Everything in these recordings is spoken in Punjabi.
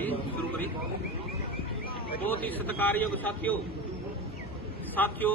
ਜੀ ਸ਼ੁਰੂ ਕਰੀ ਬਹੁਤ ਹੀ ਸਤਿਕਾਰਯੋਗ ਸਾਥੀਓ। ਸਾਥੀਓ,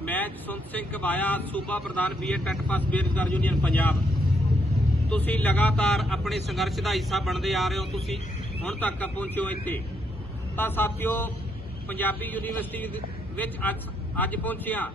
ਮੈਂ ਜਸਵੰਤ ਸਿੰਘ ਕਬਾਇਆ, ਸੂਬਾ ਪ੍ਰਧਾਨ ਬੀਏ ਟੈਟ ਪਾਸ ਬੇਰੁਜ਼ਗਾਰ ਯੂਨੀਅਨ ਪੰਜਾਬ। ਤੁਸੀਂ ਲਗਾਤਾਰ ਆਪਣੇ ਸੰਘਰਸ਼ ਦਾ ਹਿੱਸਾ ਬਣਦੇ ਆ ਰਹੇ ਹੋ, ਤੁਸੀਂ ਹੁਣ ਤੱਕ ਪਹੁੰਚੇ ਹੋ ਇੱਥੇ। ਤਾਂ ਸਾਥੀਓ, ਪੰਜਾਬੀ ਯੂਨੀਵਰਸਿਟੀ ਵਿੱਚ ਅੱਜ ਅੱਜ ਪਹੁੰਚਿਆ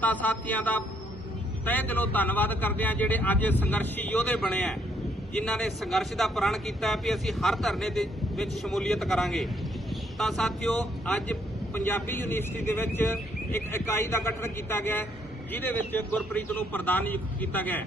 ਤਾਂ ਸਾਥੀਆਂ ਦਾ ਤਹਿ ਦਿਲੋਂ ਧੰਨਵਾਦ ਕਰਦੇ ਆ ਜਿਹੜੇ ਅੱਜ ਸੰਘਰਸ਼ੀ ਯੋਧੇ ਬਣੇ ਆ ਜਿਨ੍ਹਾਂ ਨੇ ਸੰਘਰਸ਼ ਦਾ ਪ੍ਰਣ ਕੀਤਾ ਵੀ ਅਸੀਂ ਹਰ ਧਰਨੇ ਦੇ ਵਿੱਚ ਸ਼ਮੂਲੀਅਤ ਕਰਾਂਗੇ। ਤਾਂ ਸਾਥੀਓ, ਅੱਜ ਪੰਜਾਬੀ ਯੂਨੀਵਰਸਿਟੀ ਦੇ ਵਿੱਚ ਇੱਕ ਇਕਾਈ ਦਾ ਗਠਨ ਕੀਤਾ ਗਿਆ ਜਿਹਦੇ ਵਿੱਚ ਗੁਰਪ੍ਰੀਤ ਨੂੰ ਪ੍ਰਧਾਨ ਨਿਯੁਕਤ ਕੀਤਾ ਗਿਆ ਹੈ।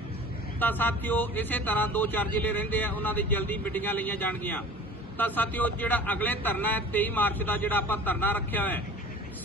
ਤਾਂ ਸਾਥੀਓ, ਇਸੇ ਤਰ੍ਹਾਂ ਦੋ ਚਾਰ ਜ਼ਿਲ੍ਹੇ ਰਹਿੰਦੇ ਆ, ਉਹਨਾਂ ਦੀ ਜਲਦੀ ਮੀਟਿੰਗਾਂ ਲਈਆਂ ਜਾਣਗੀਆਂ। ਤਾਂ ਸਾਥੀਓ, ਜਿਹੜਾ ਅਗਲੇ ਧਰਨਾ ਹੈ 23 ਮਾਰਚ ਦਾ ਜਿਹੜਾ ਆਪਾਂ ਧਰਨਾ ਰੱਖਿਆ ਹੋਇਆ ਹੈ,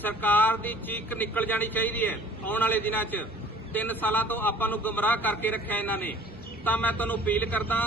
ਸਰਕਾਰ ਦੀ ਚੀਕ ਨਿਕਲ ਜਾਣੀ ਚਾਹੀਦੀ ਹੈ ਆਉਣ ਵਾਲੇ ਦਿਨਾਂ 'ਚ। 3 ਸਾਲਾਂ ਤੋਂ ਆਪਾਂ ਨੂੰ ਗੁੰਮਰਾਹ ਕਰਕੇ ਰੱਖਿਆ ਇਹਨਾਂ ਨੇ। ਤਾਂ ਮੈਂ ਤੁਹਾਨੂੰ ਅਪੀਲ ਕਰਦਾ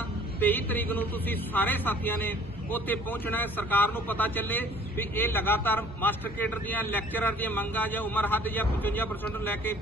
23 ਤਰੀਕ ਨੂੰ ਤੁਸੀਂ ਸਾਰੇ ਸਾਥੀਆਂ ਨੇ ਉੱਥੇ ਪਹੁੰਚਣਾ ਸਰਕਾਰ ਨੂੰ ਪਤਾ ਚੱਲੇ ਵੀ ਇਹ ਲਗਾਤਾਰ ਮਾਸਟਰ ਕੇਡਰ ਦੀਆਂ, ਲੈਕਚਰਰ ਦੀਆਂ ਮੰਗਾਂ ਜਾਂ ਉਮਰ ਹੱਦ ਜਾਂ 55% ਲੈ ਕੇ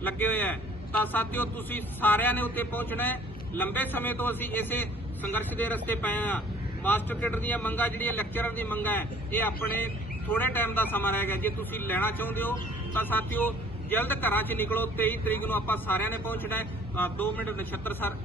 ਲੱਗੇ ਹੋਏ ਹੈ ਤਾਂ ਸਾਥੀਓ, ਤੁਸੀਂ ਸਾਰਿਆਂ ਨੇ ਉੱਥੇ ਪਹੁੰਚਣਾ ਲੰਬੇ ਸਮੇਂ ਤੋਂ ਅਸੀਂ ਇਸੇ ਸੰਘਰਸ਼ ਦੇ ਰਸਤੇ ਪਏ ਆ ਮਾਸਟਰ ਕੇਡਰ ਦੀਆਂ ਮੰਗਾਂ ਜਿਹੜੀਆਂ ਲੈਕਚਰਰ ਦੀ ਮੰਗਾਂ ਹੈ, ਇਹ ਆਪਣੇ ਥੋੜੇ ਟਾਈਮ ਦਾ ਸਮਾਂ ਰਹਿ ਗਿਆ। ਜੇ ਤੁਸੀਂ ਲੈਣਾ ਚਾਹੁੰਦੇ ਹੋ, ਤਾਂ ਸਾਥੀਓ, ਜਲਦ ਘਰਾਂ 'ਚ ਨਿਕਲੋ। 23 ਤਰੀਕ ਨੂੰ ਆਪਾਂ ਸਾਰਿਆਂ ਨੇ ਪਹੁੰਚਣਾ ਹੈ। 2 ਮਿੰਟ ਨਛੱਤਰ ਸਰ।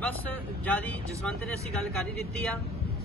ਬਸ ਜਿਆਦੀ ਜਸਵੰਤ ਨੇ ਅਸੀਂ ਗੱਲ ਕਰ ਹੀ ਦਿੱਤੀ ਆ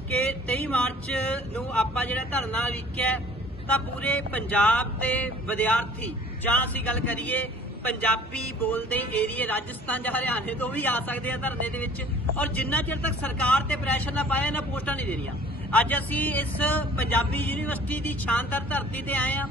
ਕਿ 23 ਮਾਰਚ ਨੂੰ ਆਪਾਂ ਜਿਹੜਾ ਧਰਨਾ ਲਿਖਿਆ ਤਾਂ ਪੂਰੇ ਪੰਜਾਬ ਦੇ ਵਿਦਿਆਰਥੀ, ਜਾਂ ਅਸੀਂ ਗੱਲ ਕਰੀਏ ਪੰਜਾਬੀ ਬੋਲਦੇ ਏਰੀਏ ਰਾਜਸਥਾਨ ਜਾਂ ਹਰਿਆਣੇ ਤੋਂ ਵੀ ਆ ਸਕਦੇ ਆ ਧਰਨੇ ਦੇ ਵਿੱਚ, ਔਰ ਜਿੰਨਾ ਚਿਰ ਤੱਕ ਸਰਕਾਰ ਤੇ ਪ੍ਰੈਸ਼ਰ ਨਾ ਪਾਇਆ, ਇਹਨਾਂ ਪੋਸਟਾਂ ਨਹੀਂ ਦੇਣੀਆਂ। ਅੱਜ ਅਸੀਂ ਇਸ ਪੰਜਾਬੀ ਯੂਨੀਵਰਸਿਟੀ ਦੀ ਸ਼ਾਨਦਾਰ ਧਰਤੀ ਤੇ ਆਏ ਆ।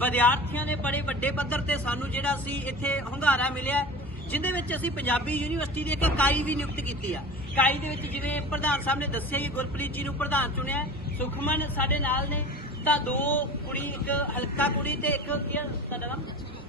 ਵਿਦਿਆਰਥੀਆਂ ਨੇ ਬੜੇ ਵੱਡੇ ਪੱਧਰ ਤੇ ਸਾਨੂੰ ਜਿਹੜਾ ਸੀ ਇੱਥੇ ਹੰਗਾਰਾ ਮਿਲਿਆ ਜਿਹਦੇ ਵਿੱਚ ਅਸੀਂ ਪੰਜਾਬੀ ਯੂਨੀਵਰਸਿਟੀ ਦੀ ਇੱਕ ਇਕਾਈ ਵੀ ਨਿਯੁਕਤ ਕੀਤੀ ਆ। ਇਕਾਈ ਦੇ ਵਿੱਚ ਜਿਵੇਂ ਪ੍ਰਧਾਨ ਸਾਹਿਬ ਨੇ ਦੱਸਿਆ ਕਿ ਗੁਰਪ੍ਰੀਤ ਜੀ ਨੂੰ ਪ੍ਰਧਾਨ ਚੁਣਿਆ। ਸੁਖਮਨ ਸਾਡੇ ਨਾਲ ਨੇ, ਤਾਂ ਦੋ ਕੁੜੀ, ਇੱਕ ਹਲਕਾ ਕੁੜੀ ਤੇ ਇੱਕ ਕੀ ਆ, ਤੁਹਾਡਾ ਨਾਮ?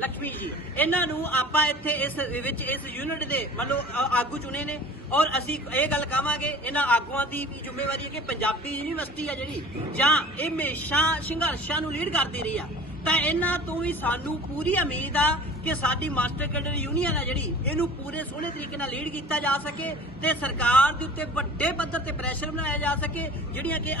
ਲక్ష్ਮੀ ਜੀ। ਇਹਨਾਂ ਨੂੰ ਆਪਾਂ ਇੱਥੇ ਇਸ ਵਿੱਚ ਇਸ ਯੂਨਿਟ ਦੇ ਮੰਨ ਲਓ ਆਗੂ ਚੁਣੇ ਨੇ। ਔਰ ਅਸੀਂ ਇਹ ਗੱਲ ਕਹਾਂਗੇ, ਇਹਨਾਂ ਆਗੂਆਂ ਦੀ ਵੀ ਜ਼ਿੰਮੇਵਾਰੀ ਹੈ ਕਿ ਪੰਜਾਬੀ ਯੂਨੀਵਰਸਿਟੀ ਆ ਜਿਹੜੀ, ਜਾਂ ਇਹ ਹਮੇਸ਼ਾ ਸੰਘਰਸ਼ਾਂ ਨੂੰ ਲੀਡ ਕਰਦੀ ਰਹੀ ਆ। ਤਾਂ ਇਹਨਾਂ ਤੋਂ ਵੀ ਸਾਨੂੰ ਪੂਰੀ ਉਮੀਦ ਆ ਕਿ ਸਾਡੀ ਮਾਸਟਰ ਕੈਡਰ ਯੂਨੀਅਨ ਆ ਜਿਹੜੀ, ਇਹਨੂੰ ਪੂਰੇ ਸੋਹਣੇ ਤਰੀਕੇ ਨਾਲ ਲੀਡ ਕੀਤਾ ਜਾ ਸਕੇ ਤੇ ਸਰਕਾਰ ਦੇ ਉੱਤੇ ਵੱਡੇ ਪੱਧਰ ਤੇ ਪ੍ਰੈਸ਼ਰ ਬਣਾਇਆ ਜਾ ਸਕੇ, ਜਿਹੜੀਆਂ ਕਿ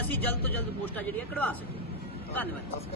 ਅਸੀਂ ਜਲਦ ਤੋਂ ਜਲਦ ਪੋਸਟਾਂ ਜਿਹੜੀਆਂ ਕਢਵਾ ਸਕੀਏ। ਧੰਨਵਾਦ।